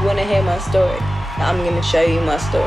You want to hear my story? I'm going to show you my story.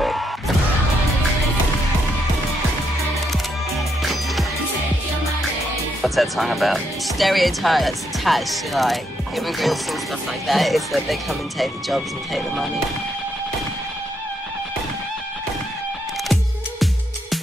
What's that song about? Stereotypes attached to like immigrants and stuff like that is that they come and take the jobs and take the money.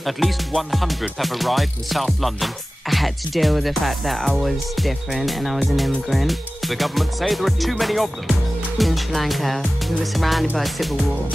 At least 100 have arrived in South London. I had to deal with the fact that I was different and I was an immigrant. The government say there are too many of them. In Sri Lanka, we were surrounded by a civil war.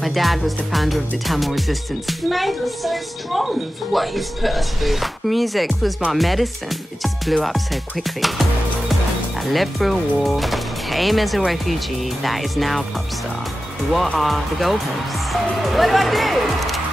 My dad was the founder of the Tamil resistance. Made us so strong for what he's put us through. Music was my medicine. It just blew up so quickly. I lived through a war, came as a refugee that is now a pop star. What are the goalposts? What do I do?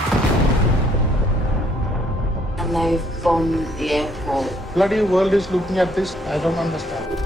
And they've bombed the airport. Bloody world is looking at this. I don't understand.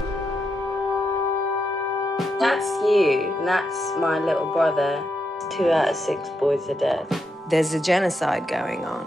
That's you, and that's my little brother. Two out of six boys are dead. There's a genocide going on.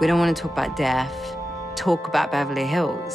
We don't want to talk about death, talk about Beverly Hills.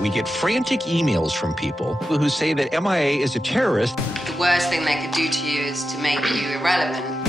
We get frantic emails from people who say that MIA is a terrorist. The worst thing they could do to you is to make you irrelevant.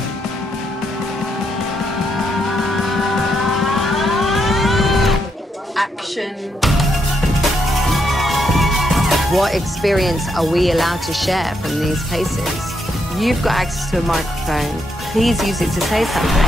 What experience are we allowed to share from these places? You've got access to a microphone. Please use it to say something.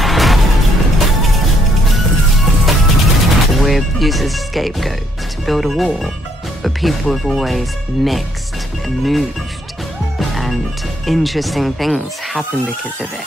We're used as a scapegoat to build a wall, but people have always mixed and moved, and interesting things happen because of it.